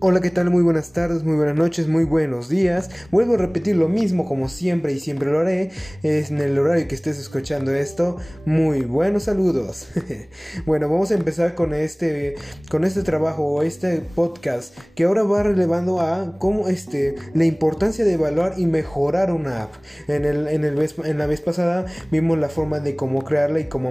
Hola, ¿qué tal? Muy buenas tardes, muy buenas noches, muy buenos días. Vuelvo a repetir lo mismo como siempre y siempre lo haré. Es en el horario que estés escuchando esto. Muy buenos saludos. bueno, vamos a empezar con este con este trabajo o este podcast que ahora va relevando a cómo este la importancia de evaluar y mejorar una app. En el en el en la vez pasada vimos la forma de cómo crearla y cómo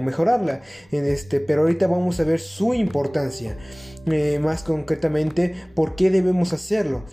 mejorarla. En este, pero ahorita vamos a ver su importancia. Eh, más concretamente por qué debemos hacerlo.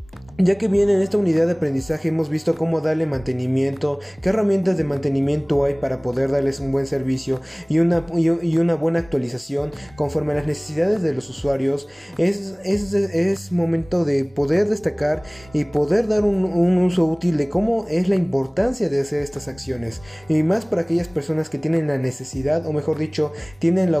Ya que bien en esta unidad de aprendizaje hemos visto cómo darle mantenimiento, qué herramientas de mantenimiento hay para poder darles un buen servicio y una, y una buena actualización conforme a las necesidades de los usuarios, es, es, momento de poder destacar y poder dar un, un, uso útil de cómo es la importancia de hacer estas acciones. Y más para aquellas personas que tienen la necesidad, o mejor dicho, tienen la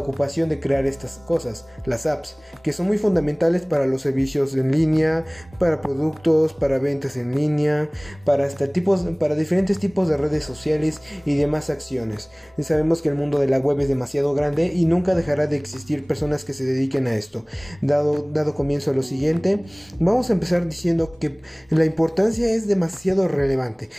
ocupación de crear estas cosas, las apps, que son muy fundamentales para los servicios en línea, para productos, para ventas en línea, para, hasta tipos, para diferentes tipos de redes sociales y demás acciones. Y sabemos que el mundo de la web es demasiado grande y nunca dejará de existir personas que se dediquen a esto. Dado, dado comienzo a lo siguiente, vamos a empezar diciendo que la importancia es demasiado relevante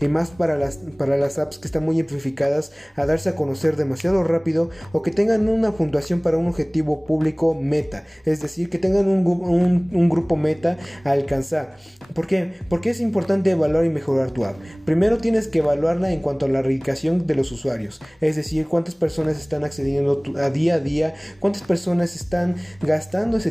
y más para las, para las apps que están muy amplificadas a darse a conocer demasiado rápido o que tengan una puntuación para un objetivo público meta, es decir, que tengan un, un, un grupo meta a alcanzar. ¿Por qué? Porque es importante evaluar y mejorar tu app. Primero tienes que evaluarla en cuanto a la radicación de los usuarios, es decir, cuántas personas están accediendo a día a día, cuántas personas están gastando ese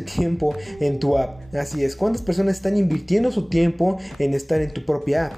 tiempo en tu app. Así es, cuántas personas están invirtiendo su tiempo en estar en tu propia app.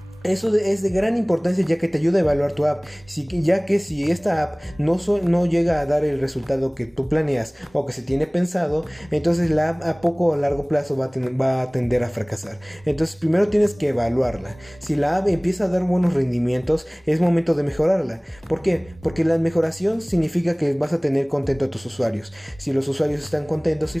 Eso es de gran importancia ya que te ayuda a evaluar tu app, ya que si esta app no, no llega a dar el resultado que tú planeas o que se tiene pensado, entonces la app a poco o largo plazo va a, a tender a fracasar. Entonces primero tienes que evaluarla. Si la app empieza a dar buenos rendimientos, es momento de mejorarla. ¿Por qué? Porque la mejoración significa que vas a tener contento a tus usuarios. Si los usuarios están contentos y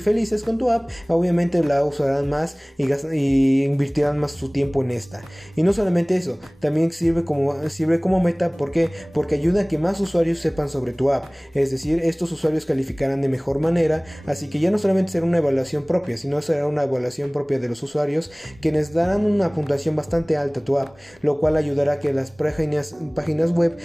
felices con tu app, obviamente la usarán más y, y invertirán más su tiempo en esta. Y no solamente eso, también sirve como, sirve como meta ¿por porque ayuda a que más usuarios sepan sobre tu app. Es decir, estos usuarios calificarán de mejor manera, así que ya no solamente será una evaluación propia, sino será una evaluación propia de los usuarios, quienes darán una puntuación bastante alta a tu app, lo cual ayudará a que las páginas, páginas web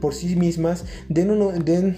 por sí mismas den, den,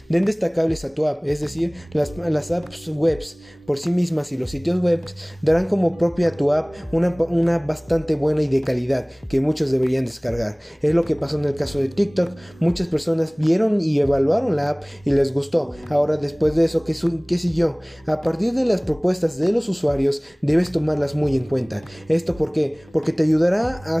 den destacables a tu app. Es decir, las, las apps webs por sí mismas y los sitios web darán como propia a tu app una, una bastante buena y de calidad que muchos deberían descargar. Es lo que pasó en el caso de TikTok. Muchas personas vieron y evaluaron la app y les gustó. Ahora después de eso, ¿qué, qué siguió? A partir de las propuestas de los usuarios, debes tomarlas muy en cuenta. ¿Esto por qué? Porque te ayudará a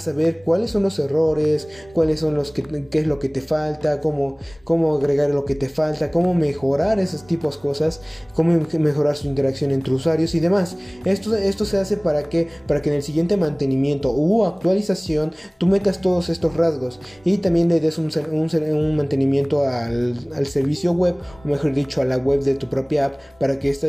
saber cuáles son los errores, cuáles son los que, qué es lo que te falta, cómo, cómo agregar lo que te falta, cómo mejorar esos tipos de cosas, cómo mejorar su interacción entre usuarios y demás. Esto, esto se hace para que, para que en el siguiente mantenimiento u actualización tú metas todos estos rasgos y también le des un, un, mantenimiento al, servicio web, o mejor dicho, a la web de tu propia app, para que esta,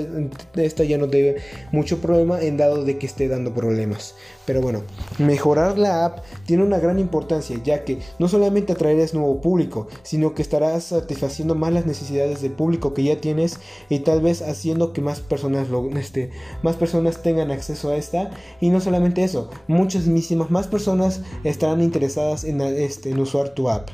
esta ya no dé mucho problema en dado de que esté dando problemas. Pero bueno, mejorar la app tiene una gran importancia, ya que no solamente atraerás nuevo público, sino que estarás satisfaciendo más las necesidades del público que ya tienes y tal vez haciendo que más personas, lo, este, más personas tengan acceso a esta. Y no solamente eso, muchas más personas estarán interesadas en, este, en usar tu app.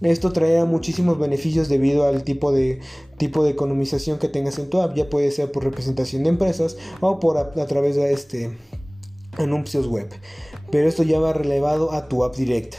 Esto traerá muchísimos beneficios debido al tipo de, tipo de economización que tengas en tu app. Ya puede ser por representación de empresas o por a, través de este anuncios web pero esto ya va relevado a tu app directa.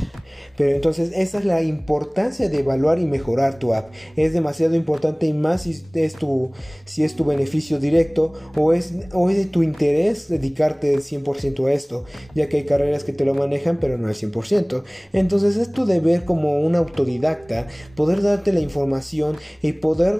Pero entonces esa es la importancia de evaluar y mejorar tu app. Es demasiado importante y más si es tu, si es tu beneficio directo o es, o es de tu interés dedicarte 100% a esto, ya que hay carreras que te lo manejan pero no al 100%. Entonces es tu deber como un autodidacta poder darte la información y poder,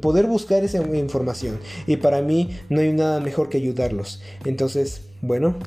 poder buscar esa información. Y para mí no hay nada mejor que ayudarlos. Entonces bueno,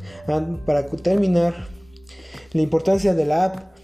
para terminar, la importancia de la app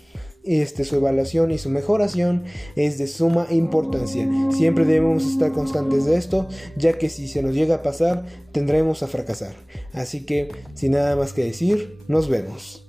este, su evaluación y su mejoración es de suma importancia. Siempre debemos estar constantes de esto, ya que si se nos llega a pasar, tendremos a fracasar. Así que, sin nada más que decir, nos vemos.